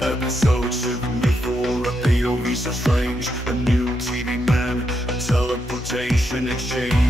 Episode of me for a POV so strange. A new TV man, a teleportation exchange.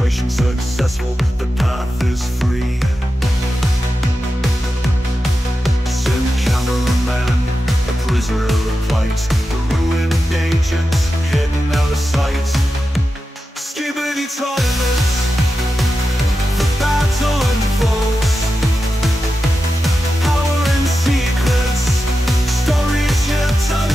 demonstration successful.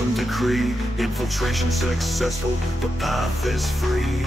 ransom decree Infiltration successful, the path is free.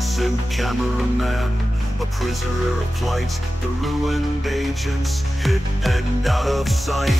Suit cameraman, a prisoner of plight The ruined agents, hidden and out of sight.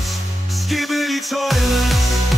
Skibidi toilets.